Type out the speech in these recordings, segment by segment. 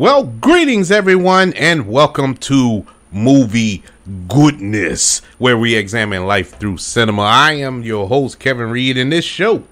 Well, greetings everyone, and welcome to Movie Goodness, where we examine life through cinema. I am your host, Kevin Reed, and this show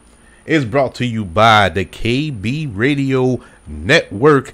is brought to you by the KB Radio Network.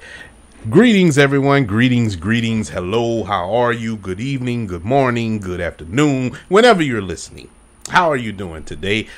Greetings, everyone. Greetings, greetings. Hello, how are you? Good evening, good morning, good afternoon, whenever you're listening. How are you doing today?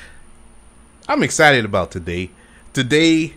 I'm excited about today. Today,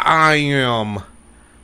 I am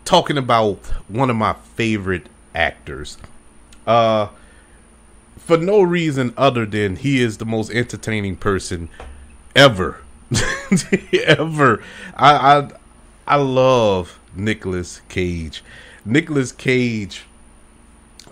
talking about one of my favorite actors. Uh for no reason other than he is the most entertaining person ever. ever. I I I love Nicolas Cage. Nicolas Cage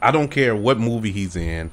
I don't care what movie he's in,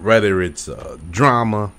whether it's a drama,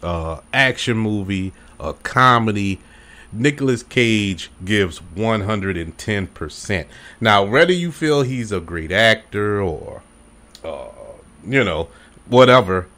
uh action movie, a comedy, Nicolas Cage gives 110%. Now, whether you feel he's a great actor or, uh, you know, whatever,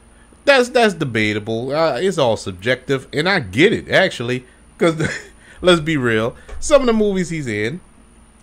that's that's debatable. Uh, it's all subjective, and I get it actually, because let's be real, some of the movies he's in,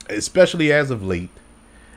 especially as of late,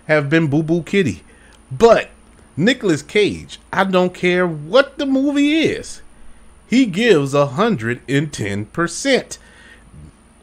have been Boo Boo Kitty. But Nicolas Cage, I don't care what the movie is, he gives 110%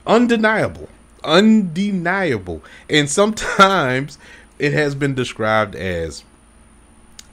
undeniable, undeniable, and sometimes it has been described as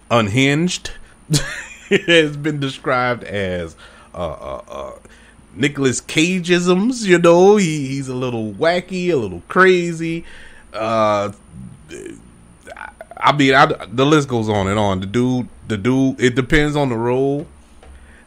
unhinged. it has been described as uh, uh, uh, Nicolas Cageisms. You know, he, he's a little wacky, a little crazy. Uh, I mean, I, the list goes on and on. The dude, the dude, it depends on the role.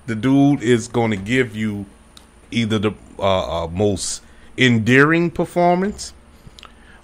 The dude is going to give you either the uh, uh, most endearing performance,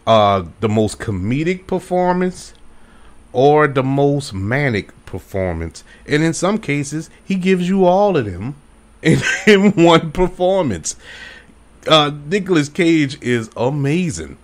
uh, the most comedic performance, or the most manic performance. And in some cases, he gives you all of them in, in one performance. Uh, Nicolas Cage is amazing.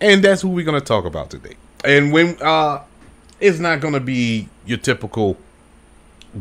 And that's who we're going to talk about today. And when uh, it's not going to be your typical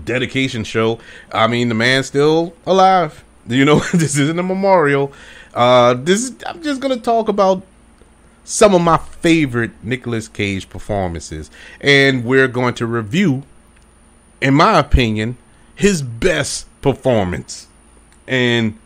dedication show. I mean, the man's still alive. You know, this isn't a memorial. Uh, this I'm just gonna talk about some of my favorite Nicolas Cage performances, and we're going to review, in my opinion, his best performance. And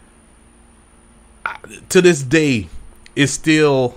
to this day, it still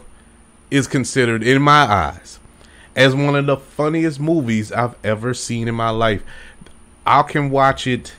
is considered, in my eyes, as one of the funniest movies I've ever seen in my life. I can watch it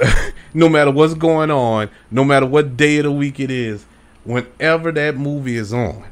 no matter what's going on, no matter what day of the week it is, whenever that movie is on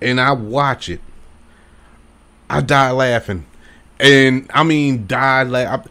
and I watch it, I die laughing. And I mean, die laugh.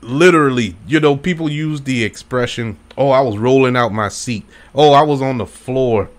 Literally, you know, people use the expression, oh, I was rolling out my seat. Oh, I was on the floor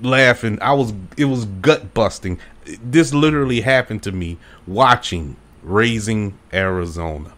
laughing. I was, it was gut busting. This literally happened to me watching Raising Arizona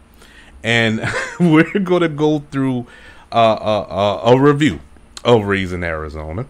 and we're going to go through uh, uh, uh, a review of Raising Arizona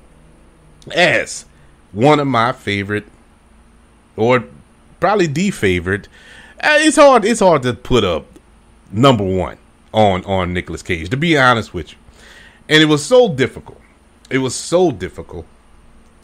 as one of my favorite, or probably the favorite. It's hard. It's hard to put up number one on on Nicolas Cage. To be honest with you, and it was so difficult. It was so difficult.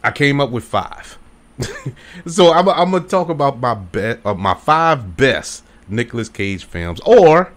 I came up with five. so I'm, I'm, gonna talk about my bet, uh, my five best Nicolas Cage films, or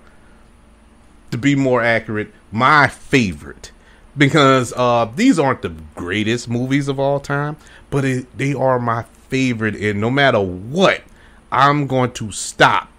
to be more accurate, my favorite. Because uh, these aren't the greatest movies of all time, but it, they are my favorite. And no matter what, I'm going to stop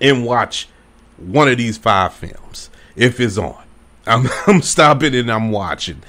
and watch one of these five films if it's on. I'm, I'm stopping and I'm watching.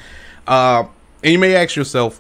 Uh, and you may ask yourself,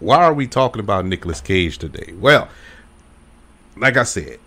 why are we talking about Nicolas Cage today? Well, like I said,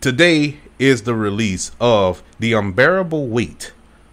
today is the release of The Unbearable Weight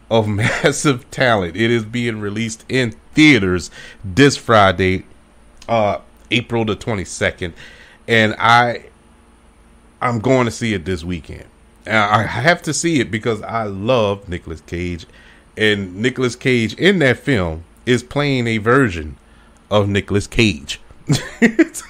of Massive Talent. It is being released in theaters this Friday, uh, April the 22nd. And I I'm going to see it this weekend. I have to see it because I love Nicolas Cage. And Nicolas Cage in that film is playing a version of Nicolas Cage. and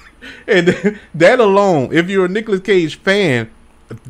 that alone, if you're a Nicolas Cage fan,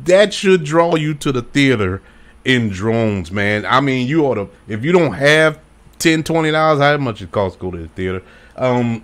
that should draw you to the theater in drones, man. I mean, you ought to if you don't have 10 20 dollars, how much it costs to go to the theater? Um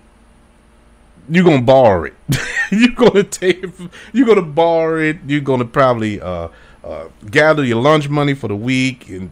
you're gonna borrow it. you're gonna take it. You're gonna borrow it. You're gonna probably uh, uh, gather your lunch money for the week and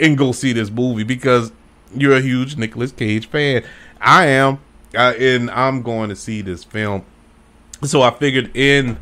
and go see this movie because you're a huge Nicolas Cage fan. I am, uh, and I'm going to see this film. So I figured, in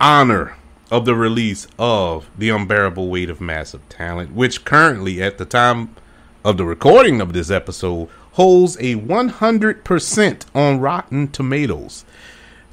honor of the release of The Unbearable Weight of Massive Talent, which currently, at the time of the recording of this episode, holds a 100% on Rotten Tomatoes.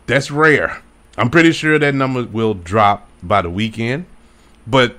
That's rare. I'm pretty sure that number will drop by the weekend, but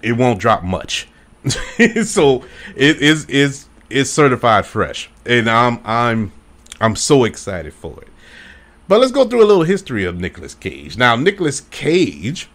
it won't drop much. so it is is is certified fresh, and I'm I'm I'm so excited for it. But let's go through a little history of Nicolas Cage. Now, Nicolas Cage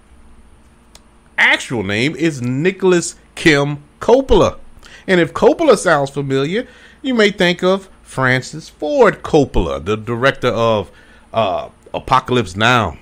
actual name is Nicolas Kim Coppola. And if Coppola sounds familiar, you may think of Francis Ford Coppola, the director of uh, Apocalypse Now,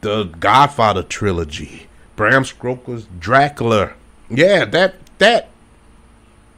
the Godfather trilogy, Bram Stoker's Dracula. Yeah, that that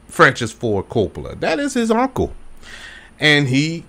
Francis Ford Coppola. That is his uncle, and he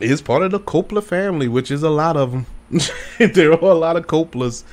is part of the Coppola family, which is a lot of them. there are a lot of Coppolas,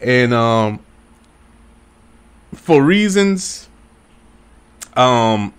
and um, for reasons, um,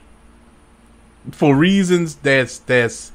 for reasons that's that's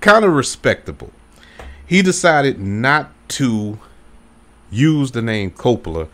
kind of respectable, he decided not to use the name Coppola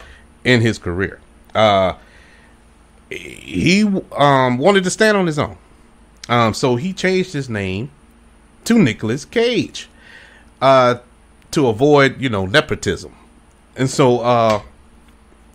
in his career. Uh, he um, wanted to stand on his own. Um, so he changed his name to Nicolas Cage uh, to avoid, you know, nepotism. And so, uh,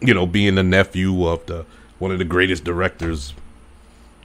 you know, being the nephew of the one of the greatest directors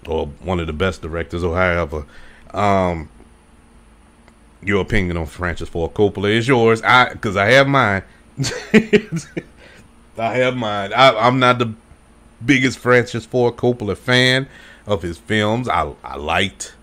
or one of the best directors or however, um, your opinion on Francis Ford Coppola is yours. I because I have mine. I have mine. I, I'm not the biggest Francis Ford Coppola fan of his films. I I liked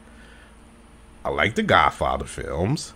I like the Godfather films.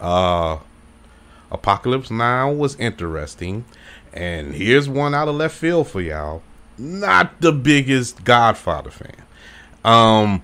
Uh Apocalypse Now was interesting. And here's one out of left field for y'all. Not the biggest Godfather fan. Um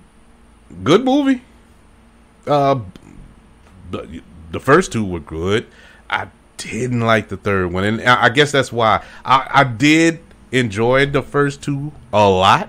good movie. Uh the, the first two were good. I didn't like the third one, and I guess that's why I, I did enjoy the first two a lot,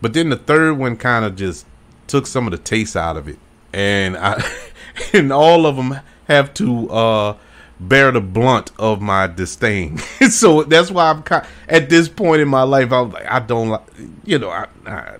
but then the third one kind of just took some of the taste out of it, and I and all of them have to uh, bear the blunt of my disdain. so that's why I'm kind, at this point in my life. I'm like, I don't like, you know, I, I,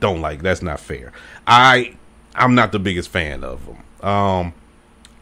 don't like. That's not fair. I I'm not the biggest fan of them. Um,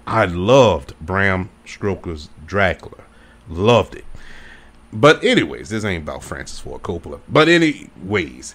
I loved Bram Stoker's Dracula, loved it. But anyways, this ain't about Francis Ford Coppola. But anyways,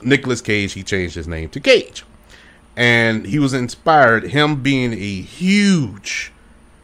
Nicolas Cage, he changed his name to Cage. And he was inspired, him being a huge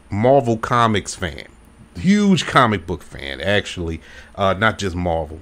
Marvel Comics fan, huge comic book fan, actually, uh, not just Marvel.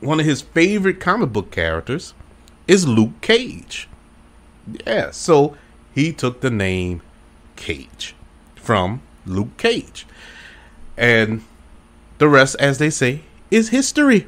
One of his favorite comic book characters is Luke Cage. Yeah, so he took the name Cage from Luke Cage. And the rest, as they say, is history.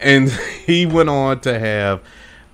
And he went on to have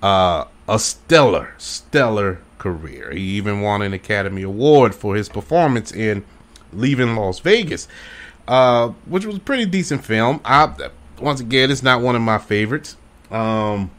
uh, a stellar, stellar career. He even won an Academy Award for his performance in Leaving Las Vegas, uh, which was a pretty decent film. I, once again, it's not one of my favorites, um,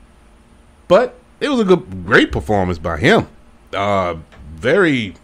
but it was a good, great performance by him. Uh, very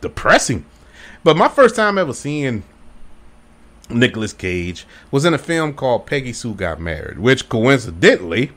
depressing. But my first time ever seeing Nicolas Cage was in a film called Peggy Sue Got Married, which coincidentally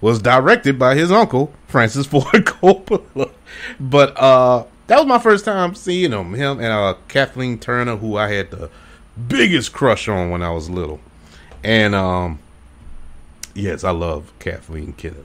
was directed by his uncle Francis Ford Coppola. But uh, that was my first time seeing him. Him and uh, Kathleen Turner, who I had the biggest crush on when I was little. And um, yes, I love Kathleen Kennedy.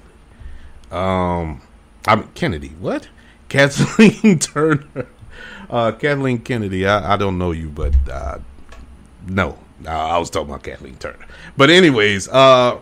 Um, I'm Kennedy. What? Kathleen Turner. Uh, Kathleen Kennedy. I, I don't know you, but uh, no, I was talking about Kathleen Turner. But anyways, uh,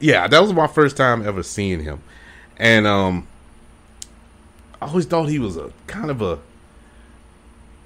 yeah, that was my first time ever seeing him, and um, I always thought he was a kind of a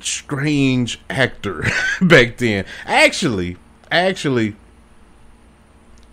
strange actor back then. Actually, actually,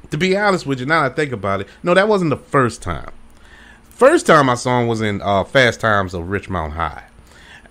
to be honest with you, now I think about it, no, that wasn't the first time. First time I saw him was in uh, Fast Times of Ridgemont High,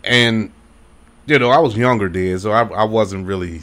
and you know I was younger then, so I, I wasn't really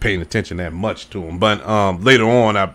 paying attention that much to him. But um, later on, I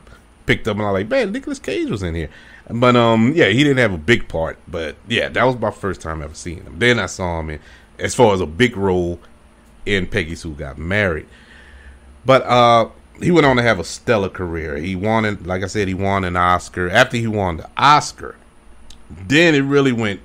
picked up and I was like, man, Nicolas Cage was in here. But um, yeah, he didn't have a big part. But yeah, that was my first time ever seeing him. Then I saw him in, as far as a big role in Peggy Sue Got Married. But uh, he went on to have a stellar career. He won, like I said, he won an Oscar. After he won the Oscar, then it really went.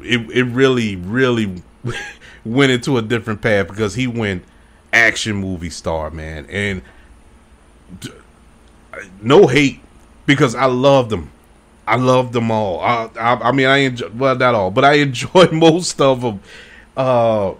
It it really really went into a different path because he went action movie star, man, and no hate because I love them. I love them all. I, I, I mean, I enjoy well not all, but I enjoy most of them. Uh,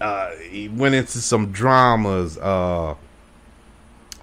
uh, he went into some dramas. Uh,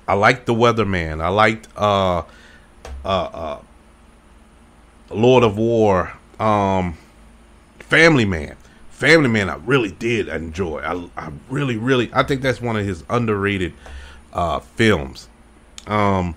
I liked The Weatherman. I liked uh, uh, uh, Lord of War. Um, Family Man. Family Man, I really did enjoy. I, I really, really, I think that's one of his underrated uh, films. Um,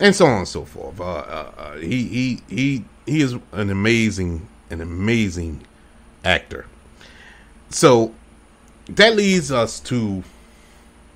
and so on and so forth. Uh, uh, uh, he he he he is an amazing an amazing actor. So that leads us to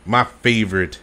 my favorite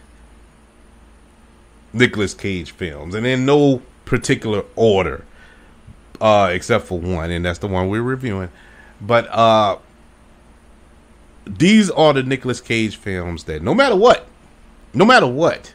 Nicolas Cage films, and in no particular order, uh, except for one, and that's the one we're reviewing. But uh, these are the Nicolas Cage films that no matter what, no matter what,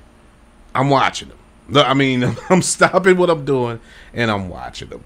I'm watching them. I mean, I'm stopping what I'm doing and I'm watching them.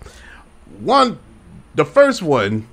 One, the first one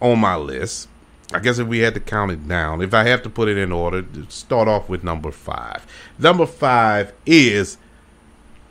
on my list, I guess if we had to count it down, if I have to put it in order, start off with number five. Number five is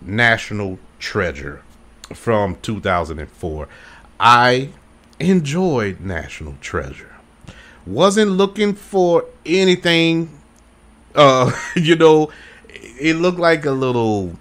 National Treasure from 2004. I enjoyed National Treasure. Wasn't looking for anything, uh, you know, it looked like a little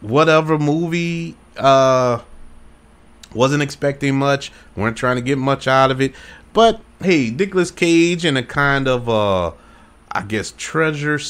whatever movie. Uh, wasn't expecting much. weren't trying to get much out of it. But hey, Nicolas Cage and a kind of uh, I guess treasure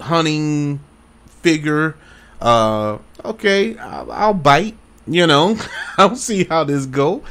hunting figure. Uh, okay, I'll, I'll bite. You know, I'll see how this go.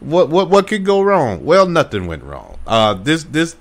What what what could go wrong? Well, nothing went wrong. Uh, this this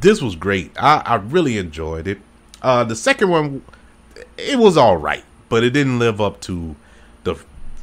this was great. I, I really enjoyed it. Uh, the second one, it was all right, but it didn't live up to the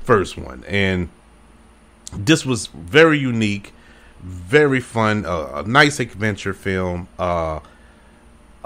first one. And this was very unique, very fun, uh, a nice adventure film. Uh,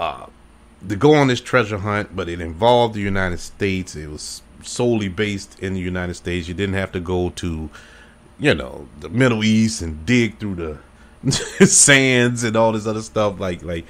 uh, to go on this treasure hunt, but it involved the United States. It was solely based in the United States. You didn't have to go to, you know, the Middle East and dig through the sands and all this other stuff like like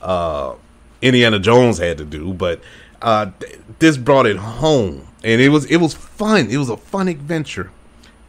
uh Indiana Jones had to do, but uh, this brought it home, and it was it was fun. It was a fun adventure.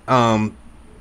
Um,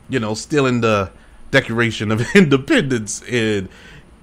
you know, still in the Declaration of Independence, and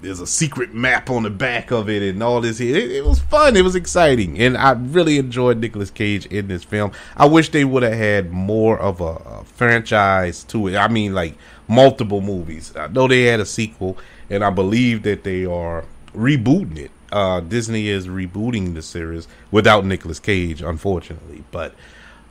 there's a secret map on the back of it, and all this. It, it was fun. It was exciting, and I really enjoyed Nicolas Cage in this film. I wish they would have had more of a, a franchise to it. I mean, like multiple movies. I know they had a sequel, and I believe that they are rebooting it uh, Disney is rebooting the series without Nicolas Cage, unfortunately. But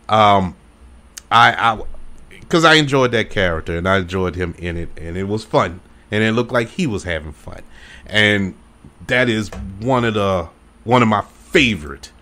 um, I, I, because I enjoyed that character and I enjoyed him in it, and it was fun, and it looked like he was having fun, and that is one of the one of my favorite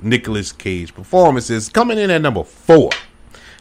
Nicolas Cage performances. Coming in at number four,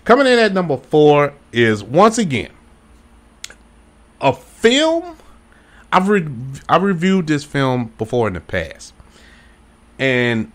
coming in at number four is once again a film I've re- I reviewed this film before in the past, and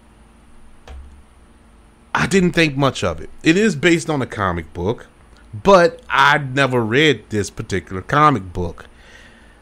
I didn't think much of it. It is based on a comic book, but I'd never read this particular comic book.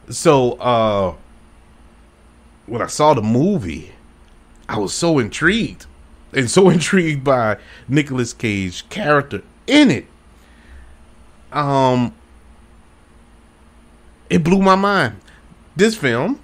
So uh, when I saw the movie, I was so intrigued and so intrigued by Nicolas Cage's character in it. Um, it blew my mind this film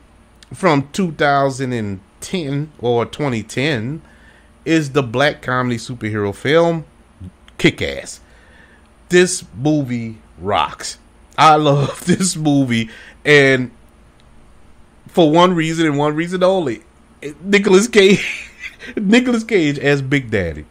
from 2010 or 2010 is the black comedy superhero film Kick Ass. This movie rocks. I love this movie, and for one reason and one reason only, Nicolas Cage, Nicolas Cage as Big Daddy.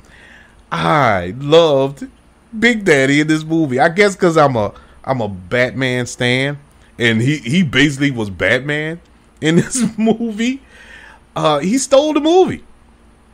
I loved Big Daddy in this movie. I guess because I'm a I'm a Batman stan, and he he basically was Batman in this movie. Uh, he stole the movie.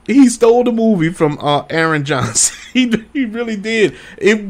He stole the movie from uh, Aaron Johnson. he he really did. It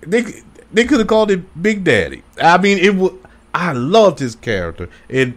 they they could have called it Big Daddy. I mean, it was. I loved his character. and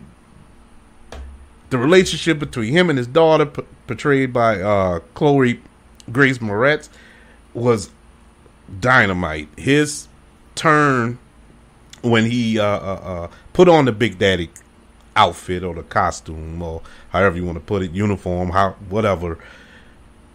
the relationship between him and his daughter, p- portrayed by uh, Chloe Grace Moretz, was dynamite. His turn when he uh, uh, uh, put on the Big Daddy outfit or the costume or however you want to put it, uniform, how whatever,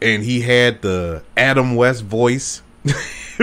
and he had the Adam West voice.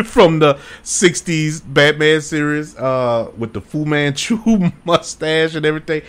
from the '60s Batman series, uh, with the Fu Manchu mustache and everything.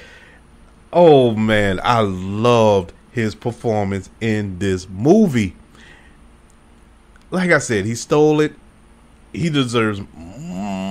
Oh man, I loved his performance in this movie. Like I said, he stole it. He deserves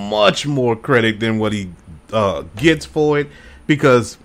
much more credit than what he uh, gets for it because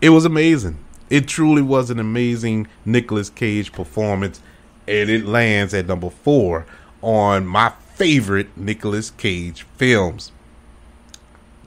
it was amazing. It truly was an amazing Nicolas Cage performance, and it lands at number four on my favorite Nicolas Cage films.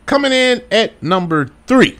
Coming in at number three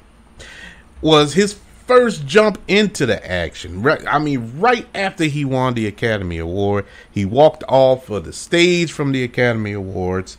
was his first jump into the action. I mean, right after he won the Academy Award, he walked off of the stage from the Academy Awards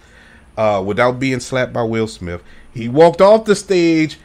uh, without being slapped by Will Smith. He walked off the stage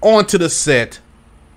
onto the set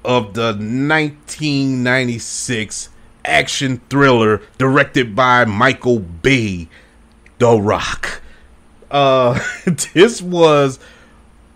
of the 1996 action thriller directed by Michael Bay, The Rock. Uh, this was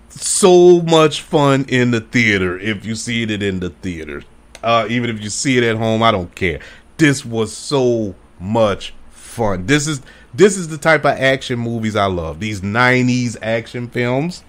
so much fun in the theater if you see it in the theater. Uh, even if you see it at home, I don't care. This was so much fun. This is this is the type of action movies I love. These 90s action films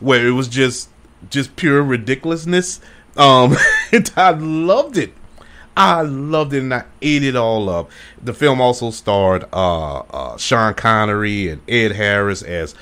where it was just just pure ridiculousness. Um I loved it. I loved it and I ate it all up. The film also starred uh, uh, Sean Connery and Ed Harris as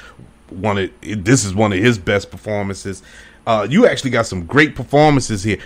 one of this is one of his best performances. Uh, you actually got some great performances here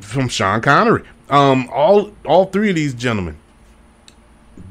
from Sean Connery. Um, all all three of these gentlemen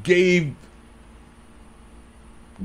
gave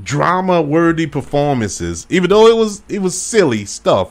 drama worthy performances, even though it was it was silly stuff.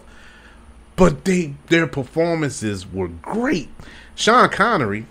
But they their performances were great. Sean Connery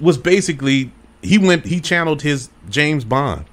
was basically he went he channeled his James Bond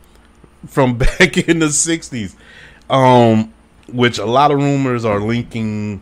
from back in the 60s um which a lot of rumors are linking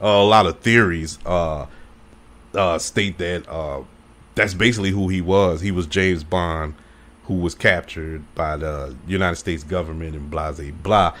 uh, a lot of theories uh uh state that uh that's basically who he was he was James Bond who was captured by the United States government and blah blah blah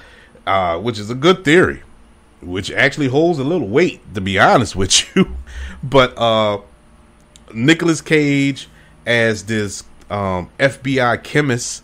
uh which is a good theory which actually holds a little weight to be honest with you but uh Nicolas Cage as this um, FBI chemist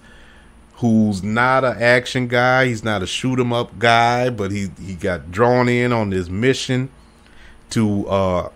who's not an action guy. He's not a shoot 'em up guy, but he he got drawn in on this mission to uh,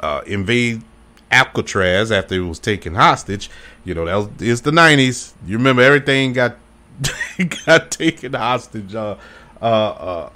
uh, invade Alcatraz after it was taken hostage. You know that was it's the nineties. You remember everything got got taken hostage. Uh, uh, uh,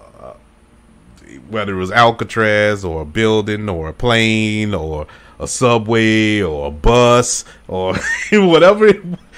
whether it was Alcatraz or a building or a plane or a subway or a bus or whatever,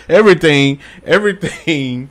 everything, everything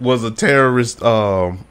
was a terrorist. Um,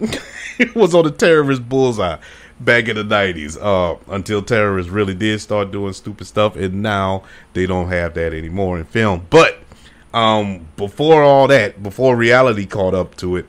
it was on a terrorist bullseye back in the nineties. Uh, until terrorists really did start doing stupid stuff, and now they don't have that anymore in film. But um, before all that, before reality caught up to it,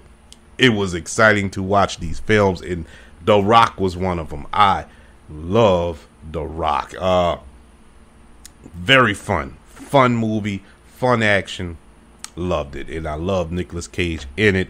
it was exciting to watch these films, and The Rock was one of them. I love The Rock. Uh, very fun, fun movie, fun action. Loved it, and I love Nicolas Cage in it.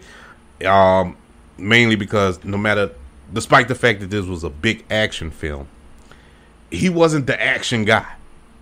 Um, mainly because no matter, despite the fact that this was a big action film, he wasn't the action guy.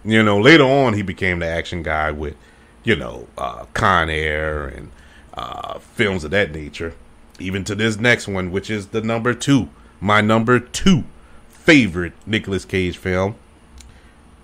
You know, later on he became the action guy with, you know, uh, Con Air and uh, films of that nature. Even to this next one, which is the number two, my number two favorite Nicolas Cage film,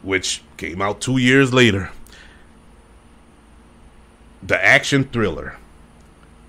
which came out two years later. The action thriller,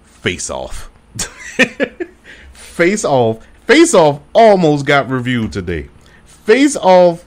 Face Off. Face Off. Face Off almost got reviewed today. Face Off,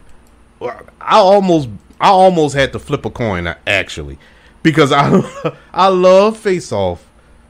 I almost, I almost had to flip a coin actually, because I, I love Face Off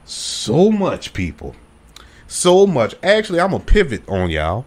so much, people. So much. Actually, I'm gonna pivot on y'all.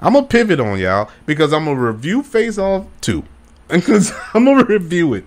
I'm gonna pivot on y'all because I'm gonna review Face Off 2. Because I'm gonna review it.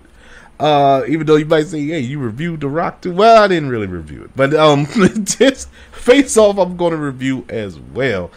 Uh, even though you might say, "Hey, you reviewed The Rock too." Well, I didn't really review it, but um, this Face Off, I'm going to review as well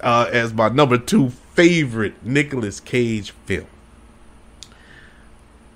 uh, as my number two favorite Nicolas Cage film.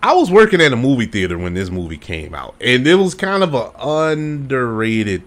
I was working at a movie theater when this movie came out, and it was kind of an underrated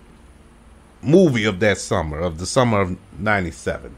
movie of that summer, of the summer of '97.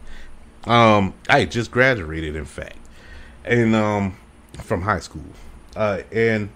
Um, I just graduated, in fact, and um, from high school, uh, and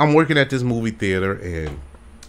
I'm working at this movie theater, and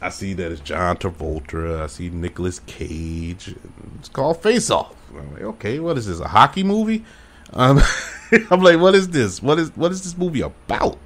I see that it's John Travolta. I see Nicolas Cage. It's called Face Off. I'm like, okay, what is this? A hockey movie? Um, I'm like, what is this? What is what is this movie about?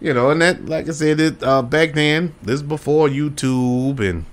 You know, and that, like I said, it uh, back then, this is before YouTube and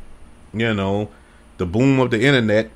you know the boom of the internet.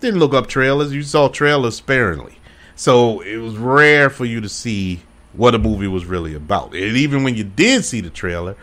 Didn't look up trailers. You saw trailers sparingly, so it was rare for you to see what a movie was really about. And even when you did see the trailer,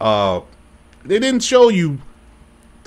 uh, they didn't show you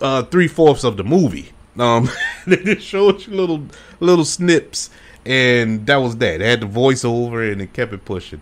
uh, three fourths of the movie. Um, they just showed you little little snips, and that was that. They had the voiceover, and it kept it pushing.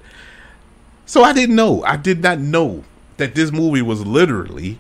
So I didn't know. I did not know that this movie was literally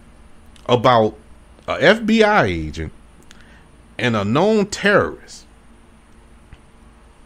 about a FBI agent and a known terrorist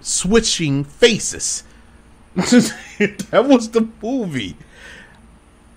switching faces. that was the movie.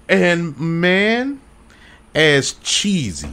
And man, as cheesy,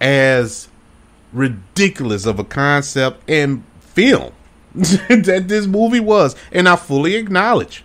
as ridiculous of a concept and film that this movie was. And I fully acknowledge,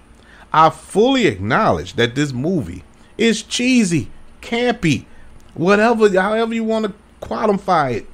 I fully acknowledge that this movie is cheesy, campy, whatever, however you want to qualify it,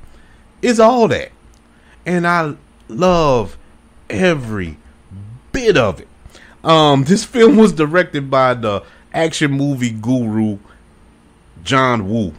is all that. And I love every bit of it. Um, this film was directed by the action movie guru John Woo.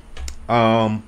Um,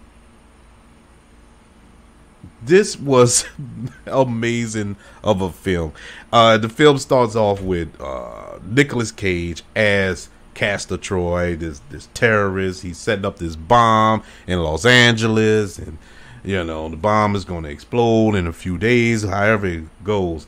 this was amazing of a film. Uh, the film starts off with uh, Nicolas Cage as Castor Troy, this this terrorist. He's setting up this bomb in Los Angeles, and you know the bomb is going to explode in a few days. However it goes,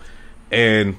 and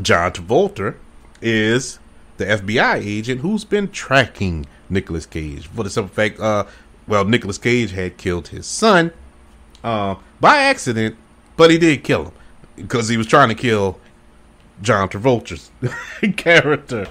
John Travolta is the FBI agent who's been tracking Nicolas Cage for the simple fact, uh, well, Nicolas Cage had killed his son uh, by accident, but he did kill him because he was trying to kill John Travolta's character.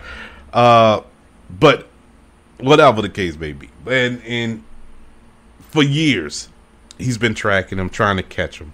Uh, but whatever the case may be, and and for years he's been tracking him, trying to catch him.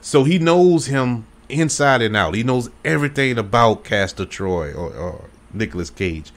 So he knows him inside and out. He knows everything about Castor Troy or, or Nicolas Cage.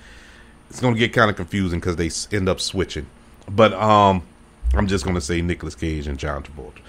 It's gonna get kind of confusing because they end up switching. But um, I'm just gonna say Nicolas Cage and John Travolta.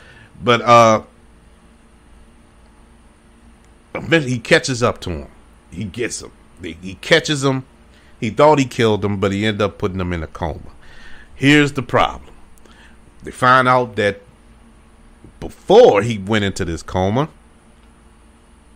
But uh, eventually he catches up to him. He gets him. He catches him. He thought he killed him, but he ended up putting him in a coma. Here's the problem. They find out that before he went into this coma,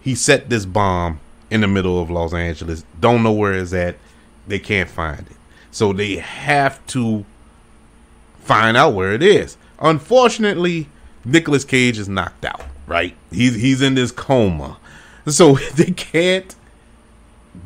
he set this bomb in the middle of Los Angeles. Don't know where it's at. They can't find it. So they have to find out where it is. Unfortunately, Nicolas Cage is knocked out, right? He's he's in this coma. So they can't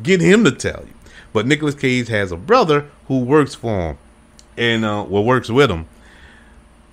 get him to tell you. But Nicolas Cage has a brother who works for him and uh well works with him.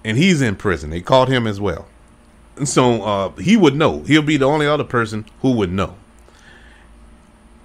And he's in prison. They caught him as well. And so uh he would know. He'll be the only other person who would know.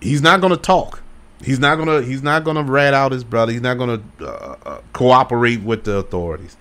He's not going to talk. He's not gonna. He's not gonna rat out his brother. He's not gonna uh, uh, cooperate with the authorities.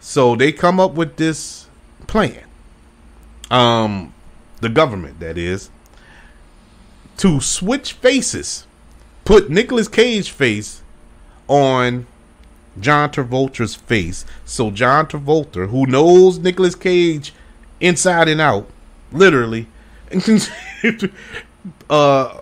So they come up with this plan. Um, the government that is to switch faces, put Nicolas Cage face on John Travolta's face. So John Travolta, who knows Nicolas Cage inside and out, literally, uh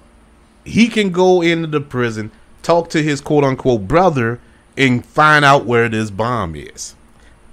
he can go into the prison, talk to his quote unquote brother, and find out where this bomb is.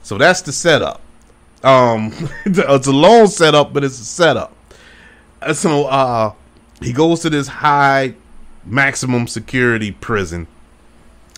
So that's the setup. Um, it's a long setup, but it's a setup. So uh, he goes to this high maximum security prison.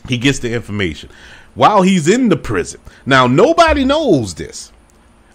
He gets the information. while he's in the prison. Now nobody knows this.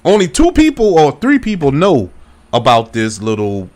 Only two people or three people know about this little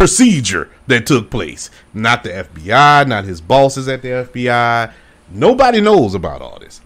procedure that took place. Not the FBI, not his bosses at the FBI. Nobody knows about all this.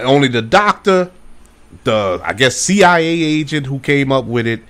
Only the doctor, the I guess CIA agent who came up with it,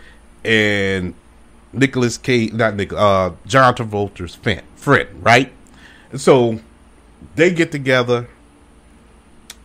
and Nicolas Cage, not Nick, uh, John Travolta's friend, right? So they get together,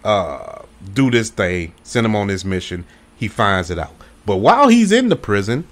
uh, do this thing, send him on this mission. He finds it out. But while he's in the prison,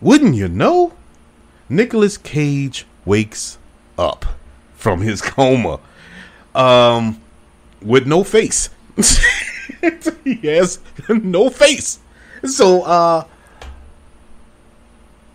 wouldn't you know, Nicolas Cage wakes up from his coma, um, with no face. he has no face. So, uh,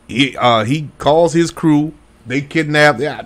he uh he calls his crew. They kidnap. Yeah,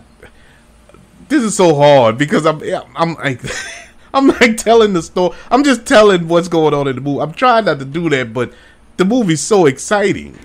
this is so hard because I'm yeah, I'm like I'm like telling the story. I'm just telling what's going on in the movie. I'm trying not to do that, but the movie's so exciting.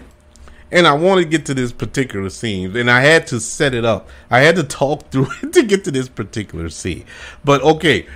And I want to get to this particular scene, and I had to set it up. I had to talk through it to get to this particular scene. But okay,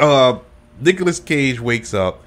uh, Nicolas Cage wakes up.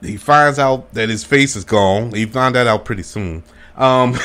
He finds out that his face is gone. He found that out pretty soon. Um,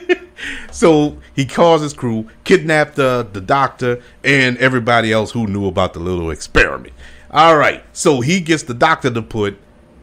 so he calls his crew, kidnapped the, the doctor and everybody else who knew about the little experiment. All right, so he gets the doctor to put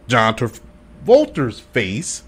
John Travolta's face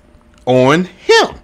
on him.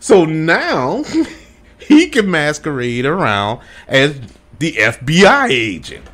So now he can masquerade around as the FBI agent.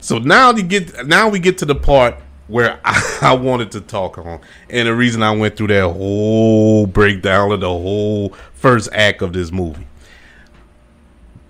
So now we get now we get to the part where I, I, wanted to talk on, and the reason I went through that whole breakdown of the whole first act of this movie.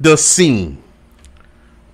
The scene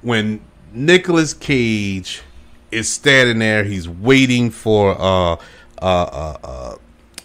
when Nicolas Cage is standing there, he's waiting for uh, uh, uh, uh,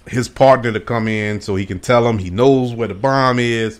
his partner to come in so he can tell him he knows where the bomb is.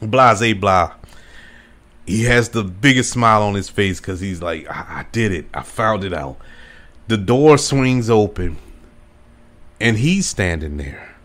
Blase blah. He has the biggest smile on his face because he's like, I-, I did it. I found it out the door swings open and he's standing there.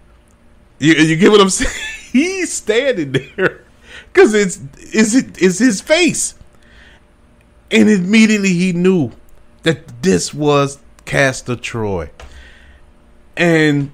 You, you get what I'm saying? he's standing there because it's is it is his face, and immediately he knew that this was Castor Troy, and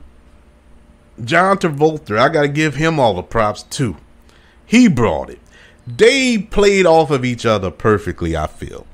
John Travolta. I got to give him all the props too. He brought it. They played off of each other perfectly. I feel.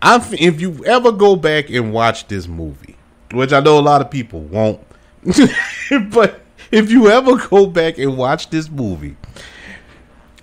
I if you ever go back and watch this movie, which I know a lot of people won't, but if you ever go back and watch this movie,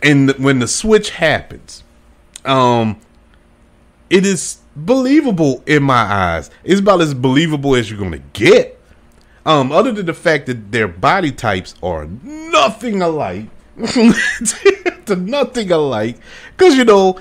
and when the switch happens, um, it is believable in my eyes. It's about as believable as you're gonna get. Um, other than the fact that their body types are nothing alike, to nothing alike, because you know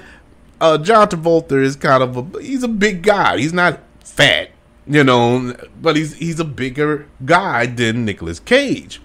uh, John Travolta is kind of a he's a big guy. He's not fat, you know, but he's he's a bigger guy than Nicolas Cage.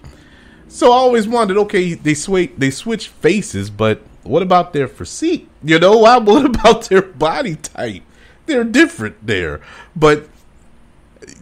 So I always wondered, okay, they switch they switch faces, but what about their physique? You know, what about their body type? They're different there, but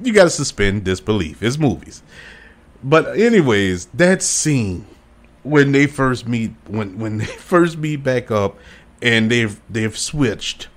you got to suspend disbelief. It's movies. But anyways, that scene when they first meet when when they first meet back up and they've they've switched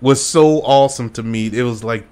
was so awesome to me. It was like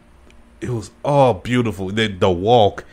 it was all beautiful. The, the walk,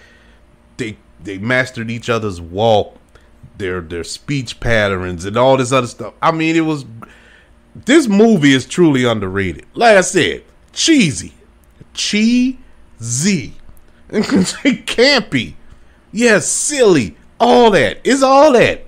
they they mastered each other's walk, their their speech patterns, and all this other stuff. I mean, it was this movie is truly underrated. Like I said, cheesy, cheesy, campy, yes, silly, all that. It's all that,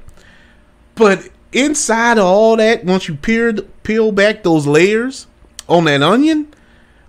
but inside of all that, once you peel peel back those layers on that onion,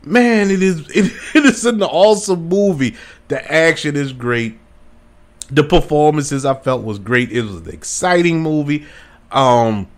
man, it is it, it is an awesome movie. The action is great. The performances I felt was great. It was an exciting movie. Um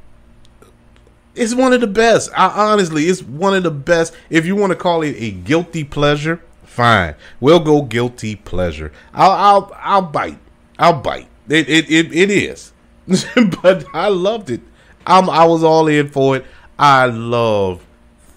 it's one of the best. I honestly, it's one of the best. If you want to call it a guilty pleasure, fine. We'll go guilty pleasure. I'll I'll I'll bite. I'll bite. It it it, it is. but I loved it. I'm, I was all in for it. I love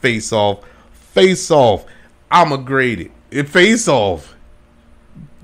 Face Off. Face Off. I'm a grade it. Face Off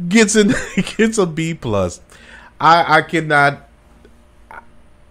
gets in gets a B plus. I I cannot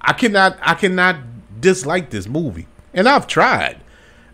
I cannot I cannot dislike this movie. And I've tried.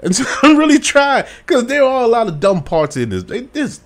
And so I'm really trying because there are a lot of dumb parts in this. This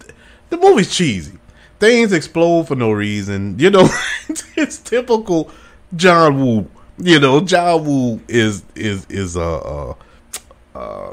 the movie's cheesy. Things explode for no reason. You know, it's typical John Woo. You know, John Woo is is is a, a, a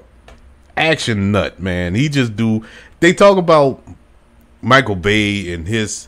action nut man. He just do. They talk about Michael Bay and his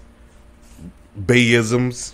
Bayisms,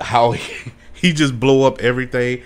how he, he just blow up everything.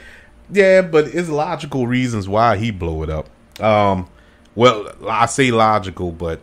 Yeah, but it's logical reasons why he blow it up. Um, well, I say logical, but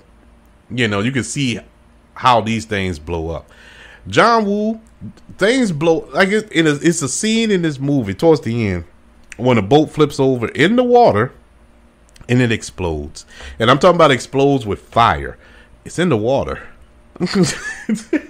you know, you can see how these things blow up. John Woo, things blow like it, it is. It's a scene in this movie towards the end when a boat flips over in the water and it explodes. And I'm talking about explodes with fire. It's in the water.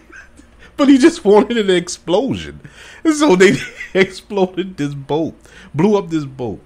but he just wanted an explosion. And so they exploded this boat, blew up this boat.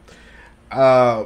Uh,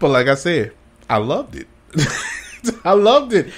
but like I said, I loved it. I loved it.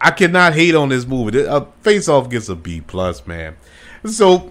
I cannot hate on this movie. Uh, Face Off gets a B plus, man. So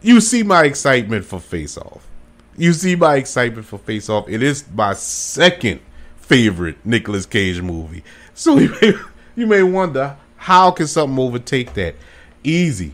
you see my excitement for Face Off. You see my excitement for Face Off. It is my second favorite Nicolas Cage movie. So you may, you may wonder how can something overtake that? Easy.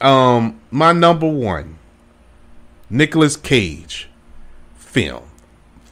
Um, my number one, Nicolas Cage film,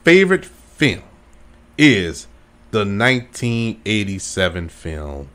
favorite film is the 1987 film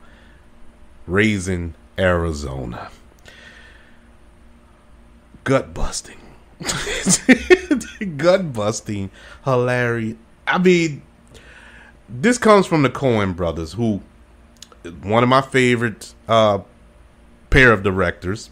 Raising Arizona. Gut busting. Gut busting. Hilarious. I mean, this comes from the Coen brothers, who one of my favorite uh, pair of directors.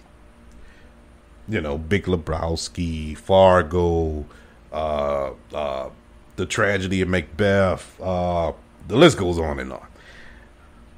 You know, Big Lebowski, Fargo, uh, uh, The Tragedy of Macbeth. Uh, the list goes on and on.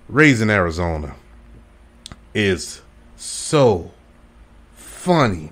Raising Arizona is so funny.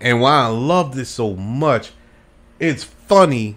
And why I love this so much, it's funny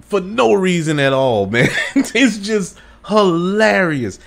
for no reason at all, man. it's just hilarious.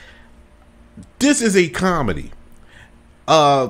This is a comedy. Uh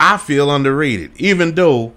I feel underrated, even though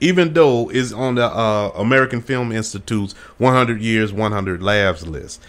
even though it's on the uh, American Film Institute's 100 Years, 100 Laughs list,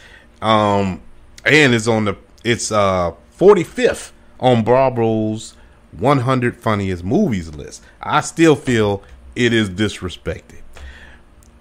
um, and it's on the it's uh 45th on Bravo's 100 Funniest Movies list. I still feel it is disrespected.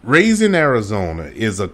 Raising Arizona is a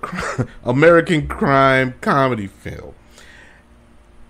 American crime comedy film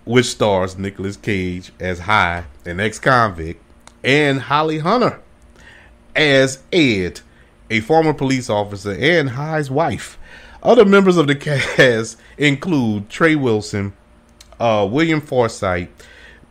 which stars Nicolas Cage as Hi, an ex-convict, and Holly Hunter as Ed, a former police officer and Hi's wife. Other members of the cast include Trey Wilson, uh, William Forsythe,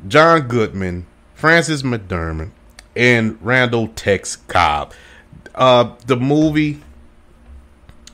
John Goodman, Frances McDormand, and Randall Tex Cobb. Uh, the movie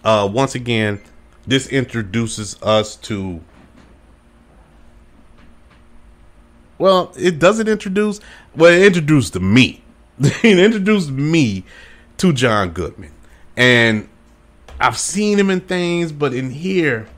uh, once again, this introduces us to. Well, it doesn't introduce. Well, it introduced to me. it introduced me to John Goodman, and I've seen him in things, but in here,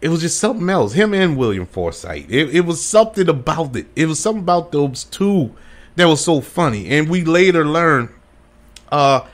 it was just something else. Him and William Forsythe. It, it was something about it. It was something about those two that was so funny, and we later learned. Uh,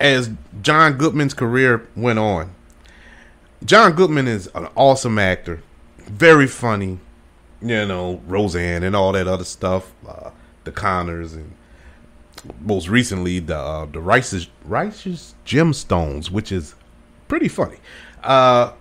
as John Goodman's career went on, John Goodman is an awesome actor, very funny, you know, Roseanne and all that other stuff, uh, the Conners, and most recently the uh, the Righteous Righteous Gemstones, which is pretty funny. Uh,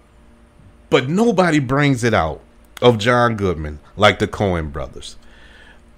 but nobody brings it out of John Goodman like the Coen brothers.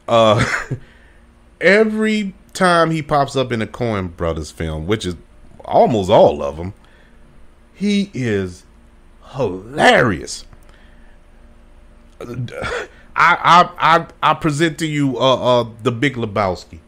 Uh, every time he pops up in a Coen Brothers film, which is almost all of them, he is hilarious. I I I, I present to you uh, uh the Big Lebowski.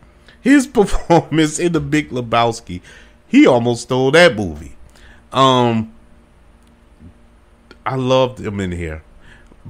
His performance in the Big Lebowski, he almost stole that movie. Um, I loved him in here,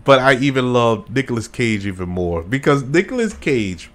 but I even loved Nicolas Cage even more because Nicolas Cage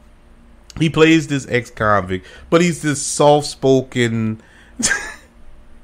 he plays this ex-convict, but he's this soft-spoken.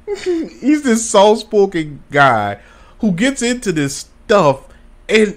he's this soft-spoken guy who gets into this stuff, and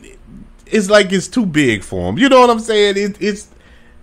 it's like it's too big for him. You know what I'm saying? It, it's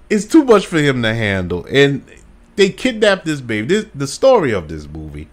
it's too much for him to handle, and they kidnapped this baby. This the story of this movie.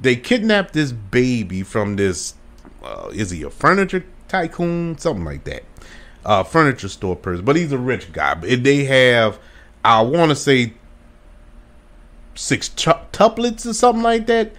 They kidnapped this baby from this. Uh, is he a furniture tycoon? Something like that. Uh, furniture store person, but he's a rich guy. But they have, I want to say, six tuplets or something like that.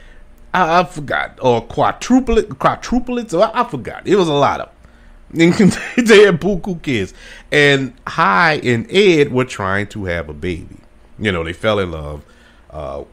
I, I forgot, or quadruplet, quadruplets. Or I, I forgot. It was a lot of. they had buku kids, and Hi and Ed were trying to have a baby. You know, they fell in love uh,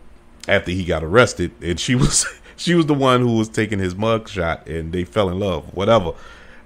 after he got arrested, and she was she was the one who was taking his mug shot, and they fell in love, whatever.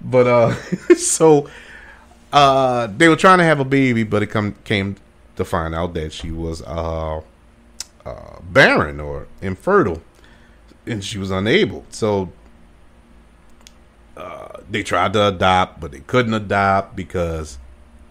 But uh, so uh, they were trying to have a baby, but it come came to find out that she was uh, uh, barren or infertile, and she was unable. So uh, they tried to adopt, but they couldn't adopt because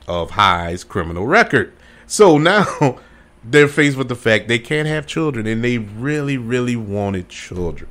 of Hi's criminal record. So now they're faced with the fact they can't have children, and they really, really wanted children.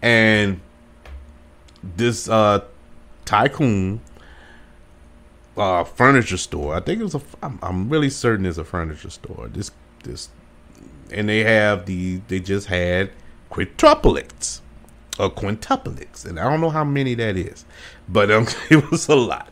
And this uh, tycoon uh, furniture store, I think it was a. I'm, I'm really certain it's a furniture store. This this, and they have the they just had quintuplets or quintuplets, and I don't know how many that is, but um, it was a lot.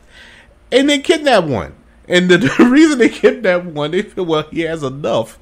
And they kidnapped one, and the, the reason they kidnapped one, they feel well he has enough.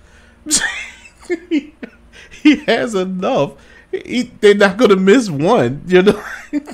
he has enough. He, they're not gonna miss one, you know.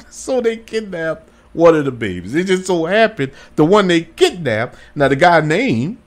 so they kidnapped one of the babies. It just so happened the one they kidnapped. Now the guy name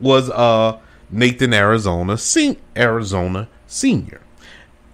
was uh Nathan Arizona, Sen- Arizona Senior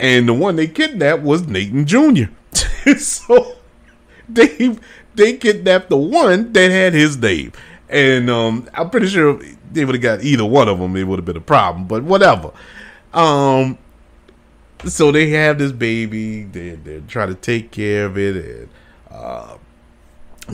and the one they kidnapped was Nathan Jr. so they they kidnapped the one that had his name, and um, I'm pretty sure they would have got either one of them. It would have been a problem, but whatever. Um, so they have this baby. They they try to take care of it, and uh,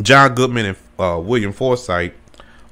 John Goodman and uh, William Forsythe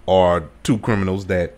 are two criminals that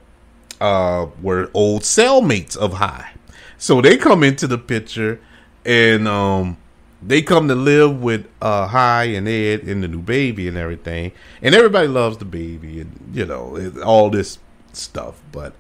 uh, were old cellmates of Hi. So they come into the picture and um, they come to live with uh, Hi and Ed and the new baby and everything. And everybody loves the baby and, you know, all this stuff. But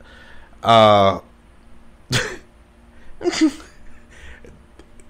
uh,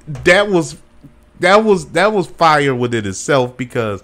that was that was that was fire within itself because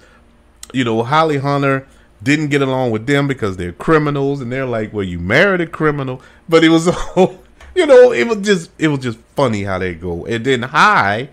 you know Holly Hunter didn't get along with them because they're criminals and they're like, well, you married a criminal, but it was all you know, it was just it was just funny how they go. And then Hi,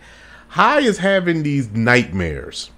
Hi is having these nightmares.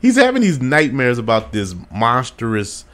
He's having these nightmares about this monstrous,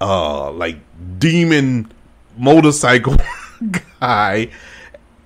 uh, like demon motorcycle guy,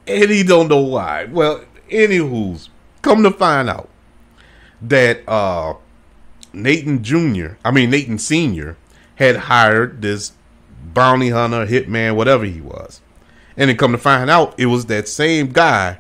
and he don't know why. Well, anywho's come to find out that uh Nathan Jr. I mean Nathan Senior had hired this bounty hunter, hitman, whatever he was and then come to find out, it was that same guy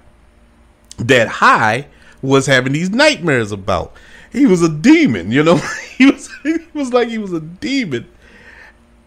that Hi was having these nightmares about. He was a demon, you know. he was he was like he was a demon.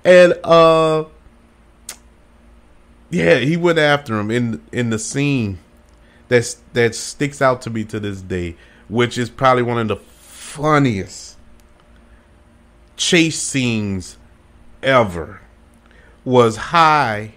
And uh yeah, he went after him in in the scene that's that sticks out to me to this day, which is probably one of the funniest chase scenes ever. Was high.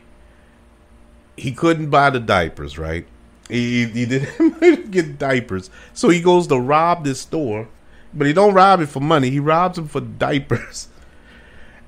he couldn't buy the diapers, right? He, he didn't get diapers, so he goes to rob this store, but he don't rob it for money. He robs him for diapers.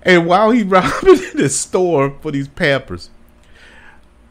And while he robbing this store for these Pampers,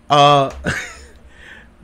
uh,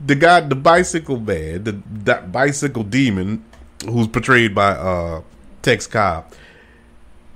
the guy, the bicycle man, the, the bicycle demon, who's portrayed by uh Tex Cobb,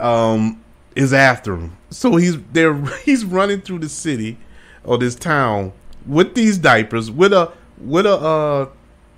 um, is after him. So he's there. He's running through the city or this town with these diapers with a with a uh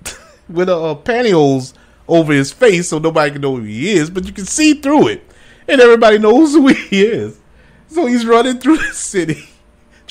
with a uh, pantyhose over his face so nobody can know who he is, but you can see through it, and everybody knows who he is. So he's running through the city,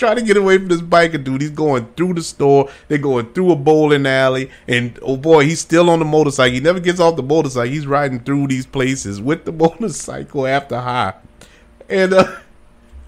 trying to get away from this biker dude. He's going through the store. They're going through a bowling alley, and oh boy, he's still on the motorcycle. He never gets off the motorcycle. He's riding through these places with the motorcycle after Hi, and uh,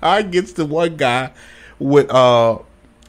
Hi gets to one guy with uh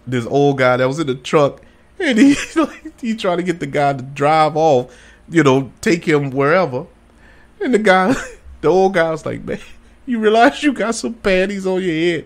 this old guy that was in the truck, and he he tried to get the guy to drive off, you know, take him wherever. And the guy, the old guy was like, "Man, you realize you got some panties on your head?"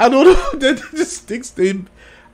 I don't know. That just sticks to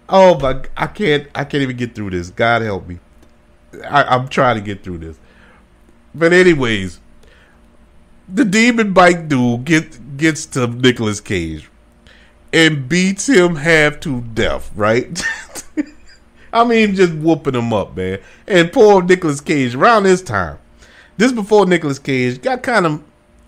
Oh my! I can't. I can't even get through this. God help me. I, I'm trying to get through this. But anyways, the demon bike dude get, gets to Nicolas Cage and beats him half to death, right? I mean, just whooping him up, man. And poor Nicolas Cage around this time. This before Nicolas Cage got kind of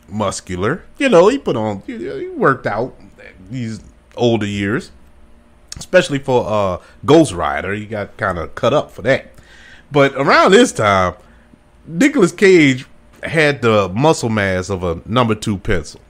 muscular. You know, he put on, he worked out these older years, especially for uh, Ghost Rider. He got kind of cut up for that. But around this time, Nicolas Cage had the muscle mass of a number two pencil.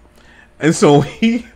And so he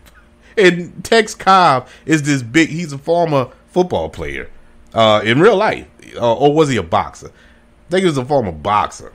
and Tex Cobb is this big he's a former football player. Uh, in real life. Uh, or was he a boxer? I think he was a former boxer.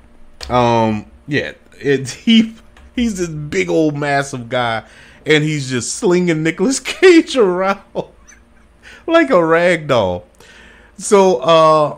Um, yeah, it, he he's this big old massive guy and he's just slinging Nicolas Cage around like a rag doll. So uh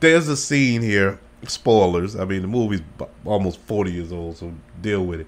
there's a scene here. Spoilers. I mean, the movie's almost 40 years old, so deal with it.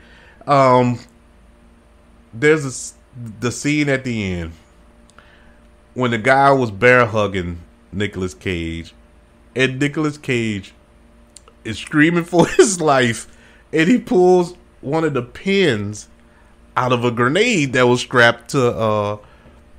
Um, there's a, the scene at the end when the guy was bear hugging Nicolas Cage, and Nicolas Cage is screaming for his life, and he pulls one of the pins out of a grenade that was strapped to uh,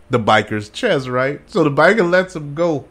the biker's chest, right? So the biker lets him go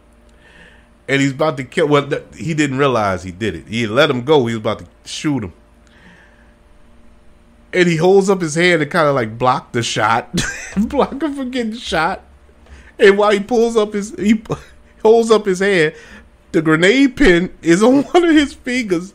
and he's about to kill. Well, he didn't realize he did it. He let him go. He was about to shoot him, and he holds up his hand and kind of like block the shot, block him from getting shot. And while he pulls up his, he holds up his hand. The grenade pin is on one of his fingers.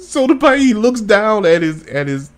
So the he looks down at his at his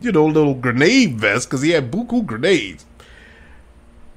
you know little grenade vest because he had buku grenades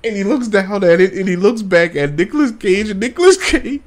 and he looks down at it and he looks back at Nicolas Cage and Nicolas Cage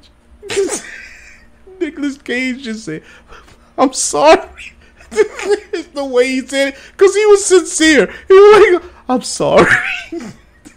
Nicolas Cage just said, I'm sorry. the way he said it. Because he was sincere. He was like, I'm sorry.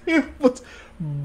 was,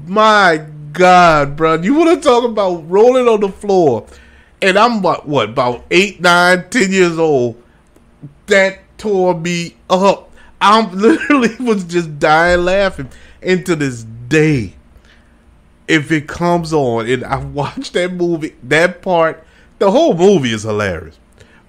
my God, bro. You want to talk about rolling on the floor. And I'm what, what, about eight, nine, ten years old. That tore me up. I'm literally was just dying laughing. And to this day, if it comes on and I watch that movie, that part, the whole movie is hilarious,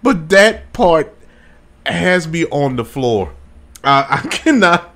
but that part has me on the floor. Uh, I cannot,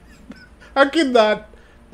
I cannot,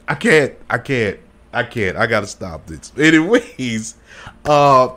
I can't, I can't, I can't. I gotta stop this. Anyways, uh,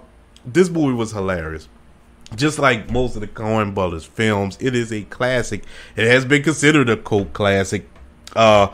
this movie was hilarious. Just like most of the Coen Brothers films, it is a classic. It has been considered a cult classic. Uh,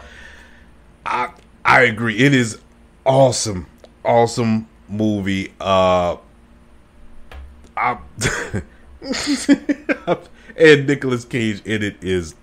I I agree. It is awesome, awesome movie. Uh, I, and Nicolas Cage in it is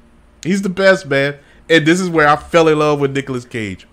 he's the best man. And this is where I fell in love with Nicolas Cage.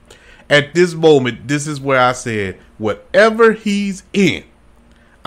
At this moment, this is where I said, whatever he's in,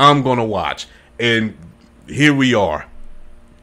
I'm gonna watch. And here we are,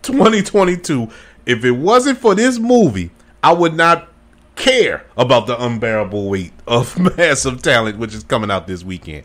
2022. If it wasn't for this movie, I would not care about the unbearable weight of massive talent, which is coming out this weekend.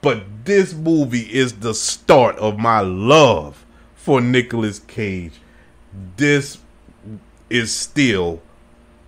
But this movie is the start of my love for Nicolas Cage. This is still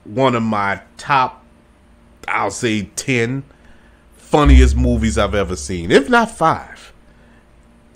one of my top, I'll say 10 funniest movies I've ever seen, if not five,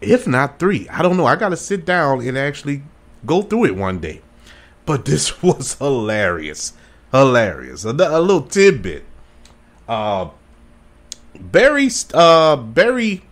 if not three. I don't know. I got to sit down and actually go through it one day. But this was hilarious hilarious. A, a little tidbit. Uh, Barry, uh, Barry,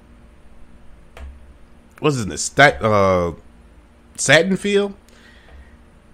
what's his name? Stat, uh, Satinfield.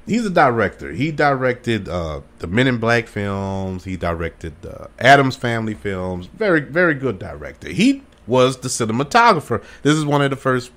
He's a director. He directed uh, the Men in Black films. He directed the Addams Family films. Very, very good director. He was the cinematographer. This is one of the first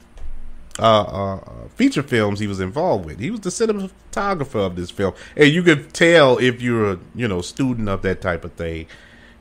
uh, uh, feature films he was involved with. He was the cinematographer of this film, and you could tell if you're a you know student of that type of thing,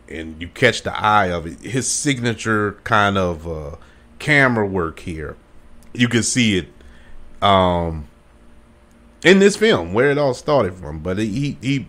and you catch the eye of it. His signature kind of uh, camera work here, you can see it um, in this film where it all started from. But he he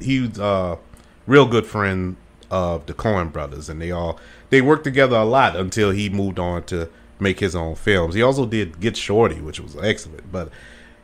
he was a real good friend of the Coen brothers, and they all they worked together a lot until he moved on to make his own films. He also did Get Shorty, which was excellent. But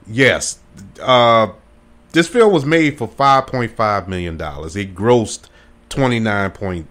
yes, uh, this film was made for five point five million dollars. It grossed twenty nine point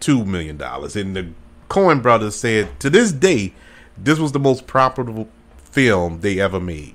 two million dollars. And the Coen brothers said to this day, this was the most profitable film they ever made.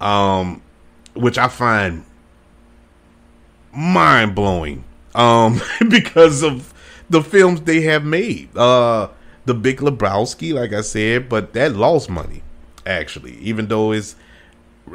Um, which I find mind blowing. Um, because of the films they have made. Uh, the Big Lebowski, like I said, but that lost money actually, even though it's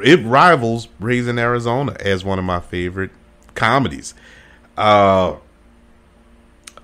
it rivals Raising Arizona as one of my favorite comedies. Uh,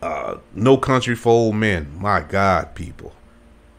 uh, no Country for Old Men. My God, people,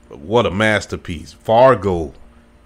what a masterpiece! Fargo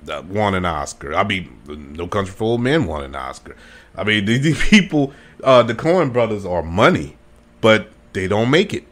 uh, won an Oscar. I mean, No Country for Old Men won an Oscar. I mean, these people, uh, the Coen brothers are money, but they don't make it.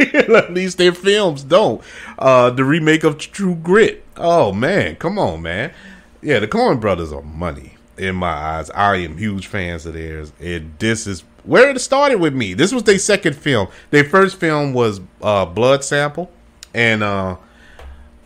At least their films don't. Uh, the remake of True Grit. Oh man, come on, man. Yeah, the Coen brothers are money in my eyes. I am huge fans of theirs. And this is where it started with me. This was their second film. Their first film was uh, Blood Simple, and uh,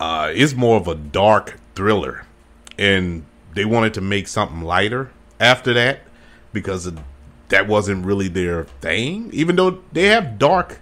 uh, it's more of a dark thriller. And they wanted to make something lighter after that because that wasn't really their thing. Even though they have dark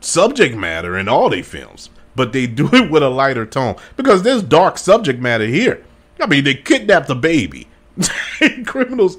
subject matter in all their films, but they do it with a lighter tone because there's dark subject matter here. I mean, they kidnapped a baby. Criminals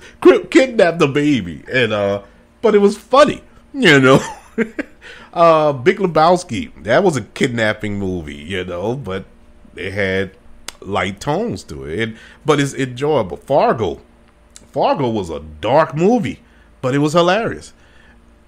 kidnapped the baby, and uh, but it was funny, you know. uh, Big Lebowski, that was a kidnapping movie, you know, but it had light tones to it, and, but it's enjoyable. Fargo, Fargo was a dark movie, but it was hilarious.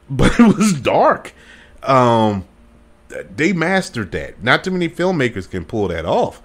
But it was dark. Um, they mastered that. Not too many filmmakers can pull that off,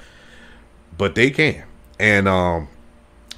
but they can. And um,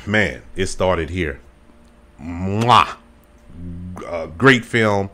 man, it started here. Mwah! Uh, great film,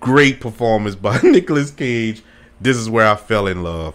great performance by Nicolas Cage. This is where I fell in love.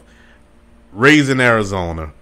Raising Arizona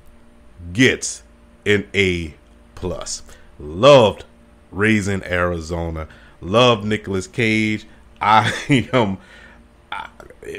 gets an A plus. Loved Raising Arizona. Loved Nicolas Cage. I am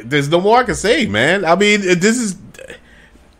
there's no more I can say, man. I mean, this is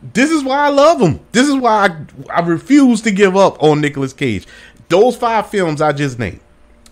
this is why I love him. This is why I, I refuse to give up on Nicolas Cage. Those five films I just named,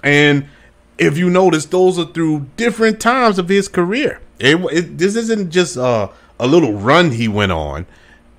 and if you notice, those are through different times of his career. It, it, this isn't just uh, a little run he went on.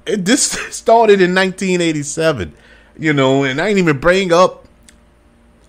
It, this started in 1987, you know, and I didn't even bring up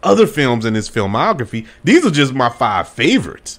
other films in his filmography. These are just my five favorites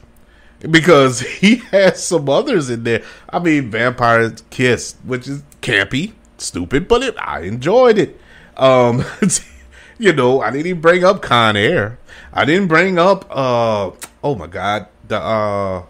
because he has some others in there. I mean, Vampire Kiss, which is campy, stupid, but it, I enjoyed it. Um, you know, I didn't even bring up Con Air. I didn't bring up. uh Oh my God, the. uh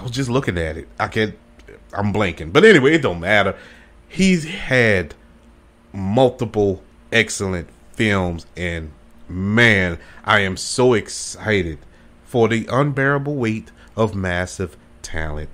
I was just looking at it. I can't. I'm blanking, but anyway, it don't matter. He's had multiple excellent films, and man, I am so excited for the unbearable weight of massive talent.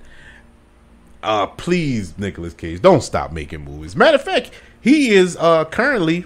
Uh, please, Nicolas Cage, don't stop making movies. Matter of fact, he is uh, currently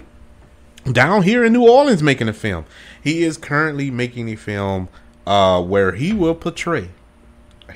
down here in New Orleans making a film. He is currently making a film uh, where he will portray.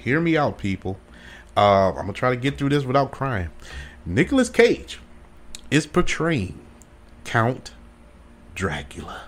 Hear me out, people. Uh, I'm gonna try to get through this without crying. Nicolas Cage is portraying Count Dracula.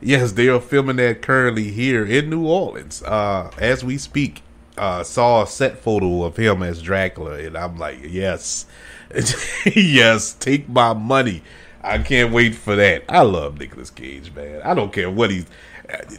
Yes, they are filming that currently here in New Orleans uh, as we speak. Uh, saw a set photo of him as Dracula, and I'm like, yes, yes, take my money. I can't wait for that. I love Nicolas Cage, man. I don't care what he's.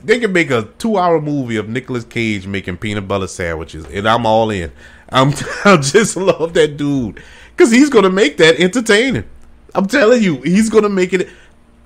They can make a two-hour movie of Nicolas Cage making peanut butter sandwiches, and I'm all in. I'm, I just love that dude because he's gonna make that entertaining. I'm telling you, he's gonna make it.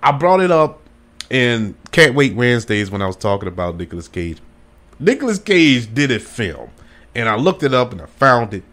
I brought it up in can't wait Wednesdays when I was talking about Nicolas Cage. Nicolas Cage did a film, and I looked it up and I found it,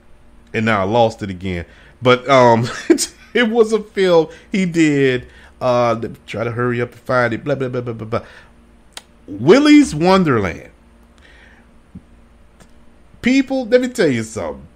and now I lost it again. But um, it was a film he did. Uh, try to hurry up and find it. Blah blah blah blah blah. blah. Willy's Wonderland. People, let me tell you something.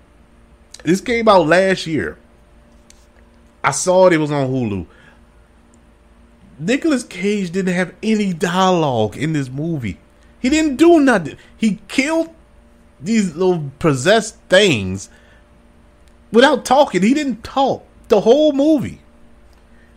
This came out last year. I saw it. It was on Hulu. Nicolas Cage didn't have any dialogue in this movie. He didn't do nothing. He killed these little possessed things without talking. He didn't talk the whole movie.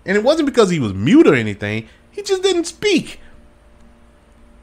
And it wasn't because he was mute or anything. He just didn't speak.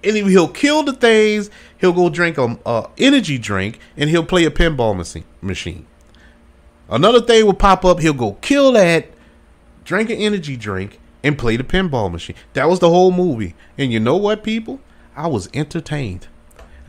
and he'll kill the things. He'll go drink a, a energy drink, and he'll play a pinball machine. Machine. Another thing will pop up. He'll go kill that, drink an energy drink, and play the pinball machine. That was the whole movie. And you know what, people? I was entertained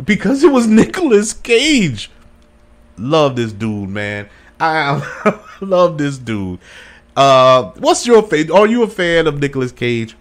because it was Nicolas Cage. Love this dude, man. I love this dude. Uh, what's your favorite? Are you a fan of Nicolas Cage?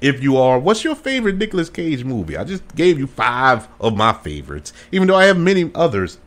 If you are, what's your favorite Nicolas Cage movie? I just gave you five of my favorites, even though I have many others.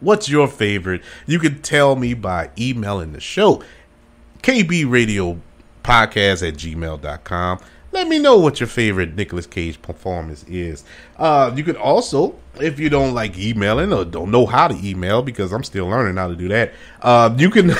What's your favorite? You can tell me by emailing the show, KB Radio Podcast at gmail.com. Let me know what your favorite Nicolas Cage performance is. Uh, you could also, if you don't like emailing or don't know how to email, because I'm still learning how to do that, uh, you can.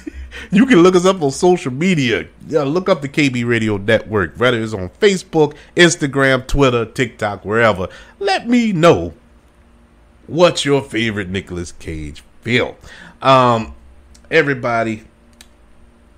you can look us up on social media. Yeah, look up the KB Radio Network, whether it's on Facebook, Instagram, Twitter, TikTok, wherever. Let me know what's your favorite Nicolas Cage film. Um, everybody,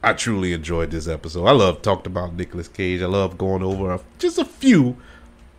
I truly enjoyed this episode. I love talked about Nicolas Cage. I love going over just a few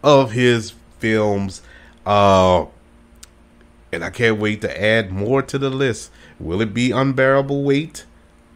of his films. Uh, and I can't wait to add more to the list. Will it be unbearable weight?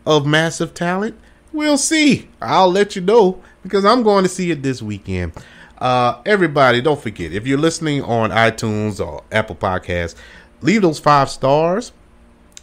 of massive talent? We'll see. I'll let you know because I'm going to see it this weekend. Uh, everybody, don't forget if you're listening on iTunes or Apple Podcasts, leave those five stars,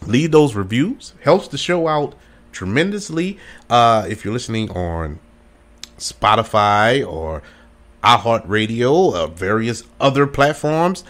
leave those reviews. Helps the show out tremendously. Uh, if you're listening on Spotify or iHeartRadio or various other platforms,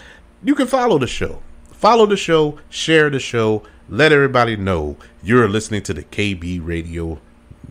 you can follow the show. Follow the show, share the show, let everybody know you're listening to the KB Radio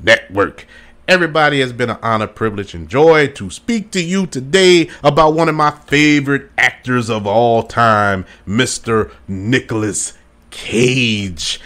Network. Everybody has been an honor, privilege, and joy to speak to you today about one of my favorite actors of all time, Mr. Nicolas Cage.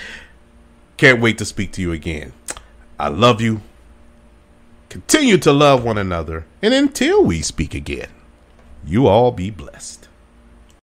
Can't wait to speak to you again. I love you. Continue to love one another. And until we speak again, you all be blessed.